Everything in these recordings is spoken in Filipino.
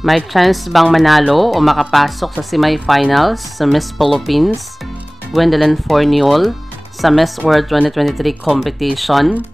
May chance bang manalo o makapasok sa semifinals sa Miss Philippines, Gwendolyn Forniol, sa Miss World 2023 competition?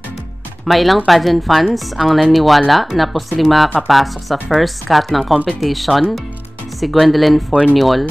May ilang pageant fans ang naniwala na posibleng makakapasok sa first cut ng competition, si Gwendolyn Forniol,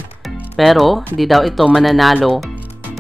pero di daw ito mananalo.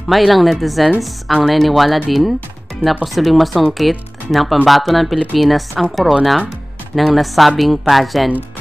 May ilang netizens ang naniwala din na posibleng masungkit ng pambato ng Pilipinas ang corona ng nasabing pageant.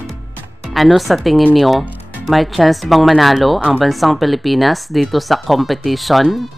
Ano sa tingin niyo? May chance bang manalo ang bansang Pilipinas dito sa competition?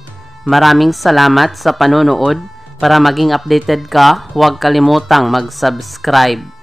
Maraming salamat sa panonood. Para maging updated ka, huwag kalimutang mag-subscribe.